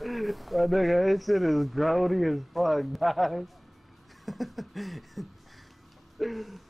That nigga, his shit is grody as fuck, guys.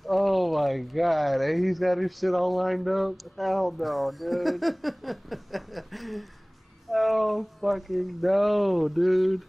oh my god, and he's got his shit all lined up? Hell no, dude. Hell fucking no, dude.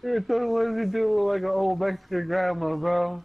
You're he doing like an old Mexican grandma, bro?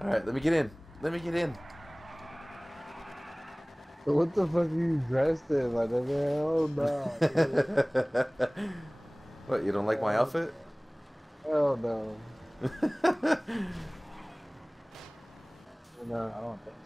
Alright, let me get in. Let me get in. So what the fuck are you dressed in, my nigga? Hell no. what, you don't like my outfit? Hell no. No, I don't think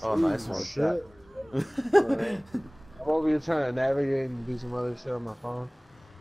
so. Oh, nice one. Shit. I'm over here trying to navigate and do some other shit on my phone.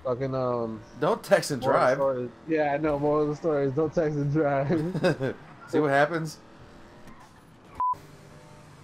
Fucking um. Don't text and moral of the drive. Yeah, I know. More of the story is don't text and drive. See what happens?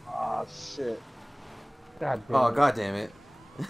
oh shit. God damn. Oh, it. god damn it.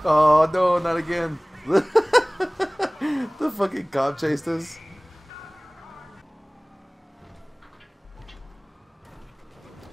oh, no, not again. the fucking cop chased us.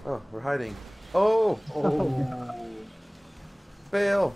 Oh, we're hiding. Oh, Oh. bail.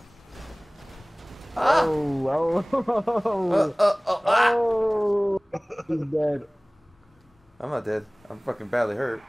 Ah! Oh. Oh. Uh, uh, oh, ah! Oh. He's dead. I'm not dead. I'm fucking badly hurt.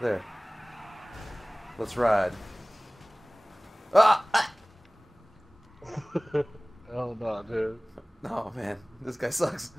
There. Let's ride. Ah! ah! Hell no, dude. Oh man, this guy sucks.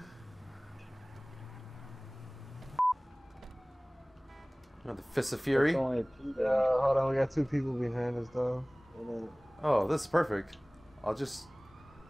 Oh, the Fist of Fury. It's only Uh, hold on, we got two people behind us though. Hold Oh, this is perfect. I'll just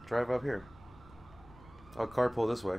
drive up here. I'll carpool this way.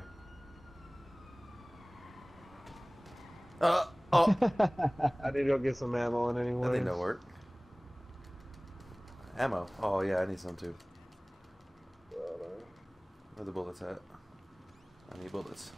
Uh, oh. I need to go get some ammo in anyway. that didn't no work. Ammo. Oh yeah, I need some too. Where the bullets at? I need bullets.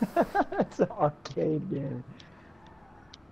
it's an arcade game.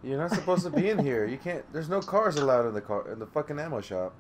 You're not supposed to be in here. You can't. There's no cars allowed in the car in the fucking ammo shop.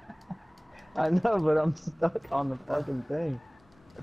I know, but I'm stuck on the fucking thing.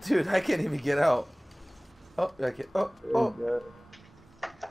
Dude, I can't even get out. Oh, I can't. Oh, oh.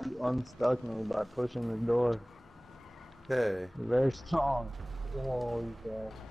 You unstuck me by pushing the door. Hey. You're very strong. Oh, you got.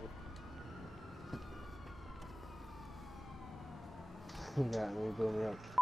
You got me, blew me up.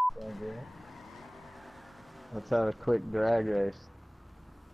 Let's have a quick drag race.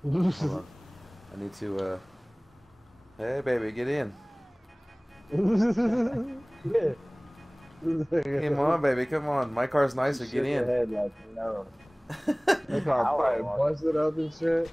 I need to. uh... Hey, baby, get in. yeah. Come on, baby, come on. My car's nicer. Get Shake your in. head like no. That car Ow, busted up and shit.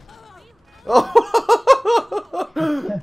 Oh!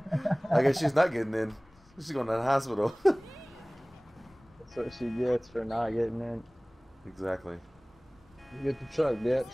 I guess she's not getting in. She's going to the hospital. That's what she gets for not getting in. Exactly. You get the truck, bitch.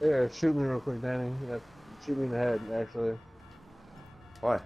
Here, shoot me real quick, Danny. Yeah, shoot me in the head, actually. Why?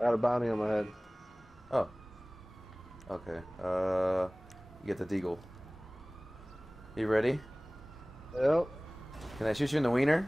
I got a bounty on my head. Oh. Okay. Uh, get the deagle. You ready? Yep. Can I shoot you in the wiener?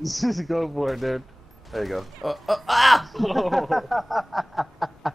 Just go for it, dude. There you go. Oh, oh, ah!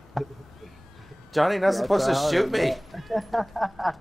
Johnny, not That's supposed to shoot me.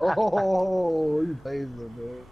Oh, you lazy, dude.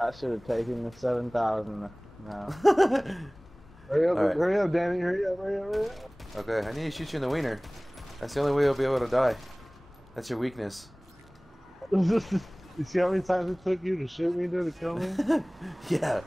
I should have taken the 7,000 now. Hurry up, Alright. hurry up, Danny. Hurry up, hurry up, hurry up. okay, I need to shoot you in the wiener. That's the only way you'll be able to die. That's your weakness. You see how many times it took you to shoot me, dude, to kill me? yeah.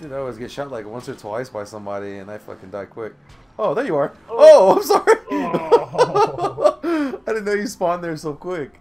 Dude, I always get shot like once or twice by somebody and I fucking die quick. Oh, there you are. Oh, oh I'm sorry. Oh. I didn't know you spawned there so quick.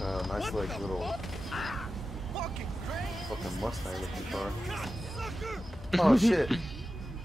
Oh, nice like little fucking Mustang looking car. Oh shit.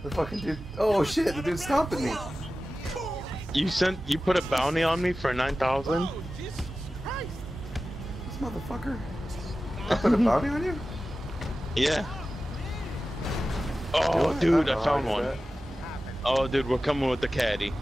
The fucking dude. Oh shit, the dude's stomping me. You sent you put a bounty on me for nine thousand? This motherfucker. I put a bounty on you? Yeah. Oh, I? Oh, dude, don't I found one. that. Oh, dude, we're coming with the caddy.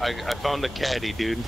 I, I found a caddy, dude.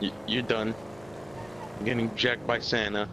Y you're done. Getting jacked by Santa.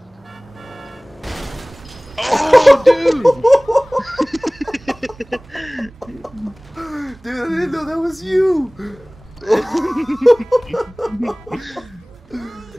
Oh, dude! Dude, I didn't know that was you.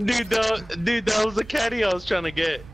dude, that, dude, that was the caddy I was trying to get.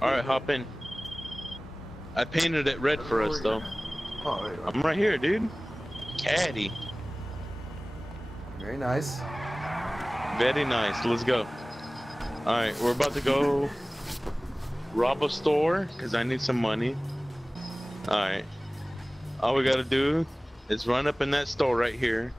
All right, hop in. I painted it red for us, though. Oh, there you. I'm right here, dude. Caddy. Very nice. Very nice. Let's go. Alright, we're about to go rob a store because I need some money. Alright. All we gotta do is run up in that store right here.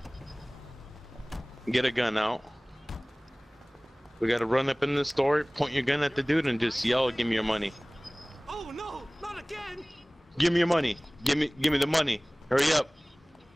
Get a gun out. We gotta run up in the store, point your gun at the dude, and just yell, "Give me your money! Oh no, not again! Give me your money! Give me, give me the money! Hurry up!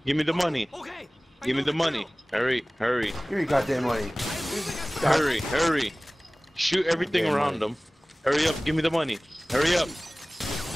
Give me the money! Oh, okay. I Give me know the money! drill. Hurry, hurry, Give me goddamn money. hurry, hurry! Shoot everything around money. them. Hurry up! Give me the money! Hurry up!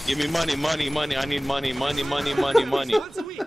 Give me money, money, money! I need money, money, money, money, money! Once a week.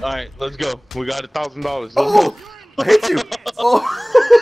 All right, let's go. We got a thousand dollars. Oh! I hit you! Oh!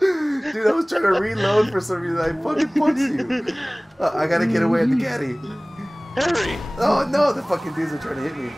Dude, I was trying to reload for some reason. I fucking punched you. Uh, I gotta get away at the caddy. Hurry! Oh no, the fucking dudes are trying to hit me.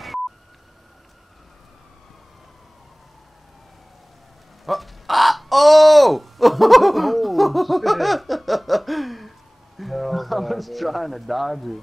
Oh! Ah! Oh! Hell, I was man. trying to dodge you.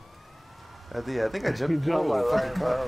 I think, I think I You jumped. jumped Oh, fucking car.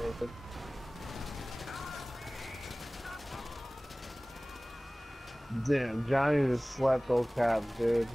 Damn, Johnny just slapped those cabs, dude.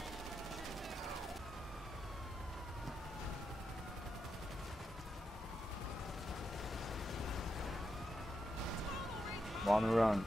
I'm on the run.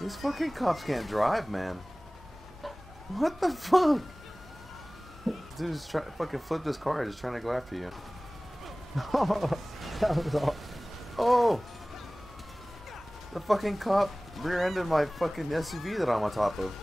These fucking cops can't drive, man. What the fuck? Dude just try fucking flip this car, just trying to go after you. that was all. Oh! The fucking cop rear-ended my fucking SUV that I'm on top of.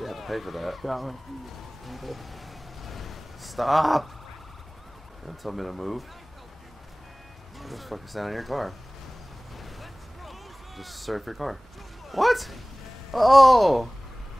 You have to pay for that. Got me. Stop! Don't tell me to move. Just fucking stand on your car. Just surf your car. What? Oh!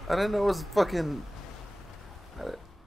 I didn't know it was fucking. I-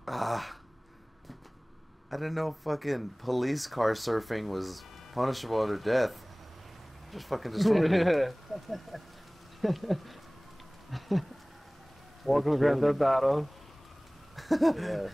Ah. I didn't know fucking police car surfing was punishable under death. Just fucking destroyed me. Welcome to Grand Theft Auto. Yeah.